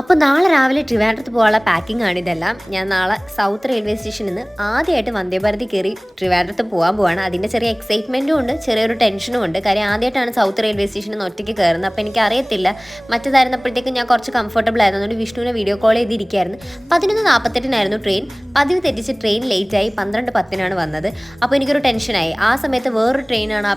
അപ്പോൾ നാളെ രാവിലെ ട്രിവാൻഡ്രത്ത് പോകാനുള്ള പാക്കിംഗ് ആണ് ഇതെല്ലാം. ഞാൻ നാളെ സൗത്ത് റെയിൽവേ സ്റ്റേഷനിൽ നിന്ന് ആദ്യമായിട്ട് വന്ദേ ഭാരതി കയറി ട്രിവാൻഡ്രത്ത് പോകാൻ പോവാണ്. അതിന്റെ ചെറിയ എക്സൈറ്റ്മെന്റും ഉണ്ട് ചെറിയൊരു ടെൻഷനും ഉണ്ട്. കാര്യം ആദ്യമായിട്ടാണ് സൗത്ത് റെയിൽവേ സ്റ്റേഷനിൽ നിന്ന് ഒറ്റയ്ക്ക് കയറുന്നത് അപ്പോൾ എനിക്ക് അറിയത്തില്ല. മറ്റേതായിരുന്നപ്പോഴത്തേക്കും ഞാൻ കുറച്ച് കംഫർട്ടബിൾ ആയിരുന്നു. അതുകൊണ്ട് വിഷ്ണുവിനെ വീഡിയോ കോൾ ചെയ്തിരിക്കുകയായിരുന്നു. പതിനൊന്ന് നാൽപ്പത്തെട്ടിനായിരുന്നു ട്രെയിൻ പതിവ് തെറ്റിച്ച് ട്രെയിൻ ലേറ്റായി പന്ത്രണ്ട് പത്തിനാണ് വന്നത്. അപ്പോൾ എനിക്കൊരു ടെൻഷനായി ആ സമയത്ത് വേറൊരു ട്രെയിനാണ് ആ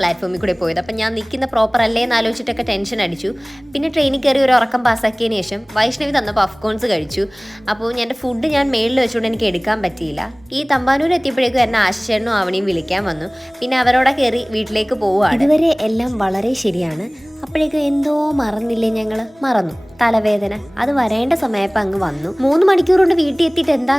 പ്ലാറ്റ്ഫോമിൽ കൂടെ പോയത്. അപ്പോൾ ഞാൻ നിൽക്കുന്ന പ്രോപ്പർ അല്ലേ എന്ന് ആലോചിച്ചിട്ടൊക്കെ ടെൻഷൻ അടിച്ചു. പിന്നെ ട്രെയിനിൽ കയറി ഒരു ഉറക്കം പാസ്സാക്കിയതിന് ശേഷം വൈഷ്ണവി തന്ന പഫ്കോൺസ് കഴിച്ചു. അപ്പോൾ എന്റെ ഫുഡ് ഞാൻ മേളിൽ വെച്ചുകൊണ്ട് എനിക്ക് എടുക്കാൻ പറ്റിയില്ല. ഈ തമ്പാനൂർ എത്തിയപ്പോഴേക്കും എന്നെ ആശിച്ചേട്ടനും അവനെയും വിളിക്കാൻ വന്നു. പിന്നെ അവരോടെ കയറി വീട്ടിലേക്ക് പോവുകയാണ് ഇതുവരെ എല്ലാം വളരെ ശരിയാണ്. അപ്പോഴേക്കും എന്തോ മറന്നില്ലേ ഞങ്ങൾ മറന്നു. തലവേദന. അത് വരേണ്ട സമയപ്പം അങ്ങ് വന്നു. മൂന്ന് മണിക്കൂർ കൊണ്ട് വീട്ടിൽ എത്തിയിട്ട് എന്താ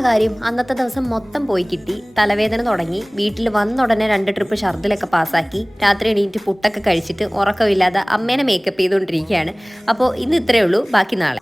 കാര്യം? അന്നത്തെ ദിവസം മൊത്തം പോയി കിട്ടി. തലവേദന തുടങ്ങി. വീട്ടിൽ വന്ന ഉടനെ രണ്ട് ട്രിപ്പ് ഷർദിലൊക്കെ പാസ്സാക്കി. രാത്രി എണീറ്റ് പുട്ടൊക്കെ കഴിച്ചിട്ട് ഉറക്കമില്ലാതെ അമ്മേനെ മേക്കപ്പ് ചെയ്തുകൊണ്ടിരിക്കുകയാണ് അപ്പോൾ ഇന്ന് ഇത്രയേ ഉള്ളൂ. ബാക്കി നാളെ.